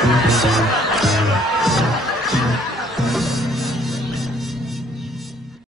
谢 谢